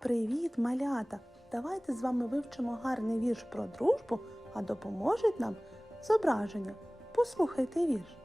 Привіт, малята! Давайте з вами вивчимо гарний вірш про дружбу, а допоможуть нам зображення. Послухайте вірш.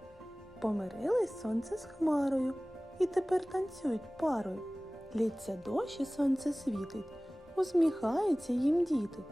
Помирились сонце з хмарою, і тепер танцюють парою. Лється дощ і сонце світить, усміхаються їм діти.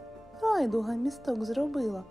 Райдуга місток зробила,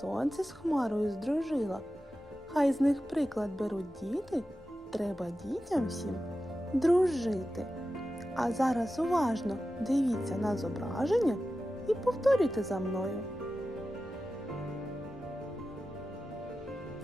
сонце з хмарою здружила. Хай з них приклад беруть діти, треба дітям всім дружити. А зараз уважно дивіться на зображення і повторюйте за мною.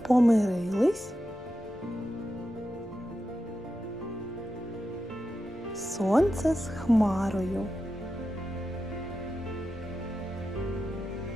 Помирились. Сонце з хмарою.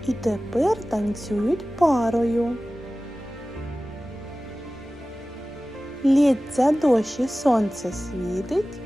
І тепер танцюють парою. Лється дощ і сонце світить.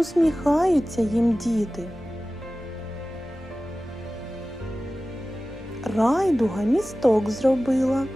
Усміхаються їм діти. Райдуга місток зробила.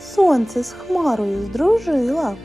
Сонце з хмарою здружила.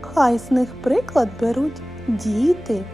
Хай з них приклад беруть діти.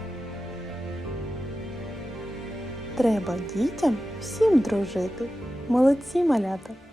Треба дітям всім дружити. Молодці малята!